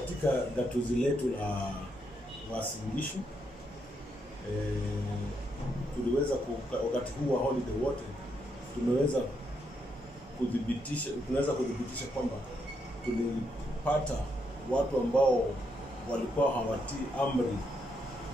katika gatuzi letu la wasilisho eh, tuliweza wakati huu wa holiday wote tumeweza kudhibitisha tunaweza kudhibitisha kwamba tulipata watu ambao walikuwa hawatii amri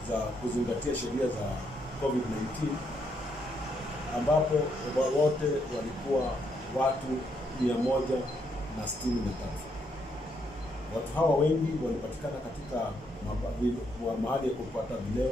za kuzingatia sheria za COVID-19 ambapo wote walikuwa watu mia moja na sitini na tatu. Watu hawa wengi walipatikana katika mahali ya kupata vileo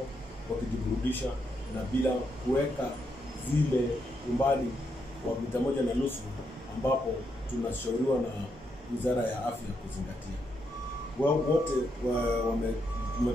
wakijiburudisha na bila kuweka zile umbali wa mita moja na nusu ambapo tunashauriwa na Wizara ya Afya kuzingatia. Wote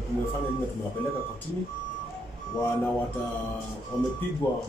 tumefanya nini? Tumewapeleka kotini wana wata wamepigwa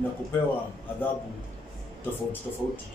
na kupewa adhabu tofauti tofauti,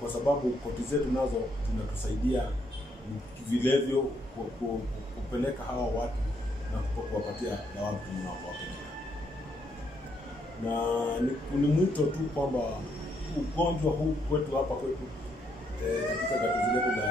kwa sababu koti zetu nazo zinatusaidia vilevyo ku- ku- kupeleka hawa watu na ku- kuwapatia thawabu tunawapeleka. Na ni, mwito tu kwamba ugonjwa huu kwetu hapa kwetu eh, katika gatuzi letu la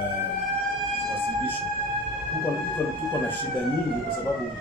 wasilisho tuko na shida nyingi kwa sababu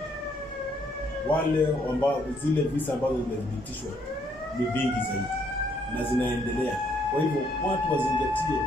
wale ambao zile visa ambazo zimethibitishwa ni vingi zaidi na zinaendelea. Kwa hivyo watu wazingatie,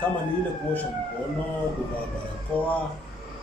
kama ni ile kuosha mkono, kuvaa barakoa,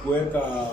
kuweka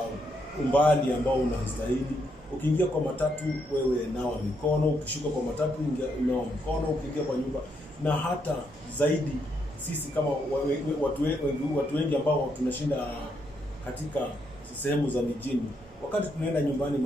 umbali ambao unastahili. Ukiingia kwa matatu, wewe nawa mikono. Ukishuka kwa matatu, ingia nawa mkono. Ukiingia kwa nyumba, na hata zaidi sisi kama watu, wengi watu wengi ambao tunashinda katika sehemu za mijini, wakati tunaenda nyumbani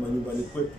manyumbani kwetu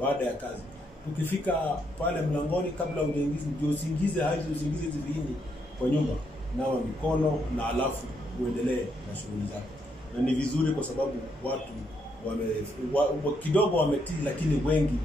baada ya kazi, tukifika pale mlangoni, kabla ujaingizi ndio usiingize hizi usiingize hizi kwa nyumba, nawa mikono na alafu uendelee na shughuli zako, na ni vizuri kwa sababu watu wame, wa, kidogo wametii, lakini wengi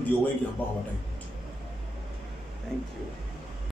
ndio wengi ambao hawataki. Thank you.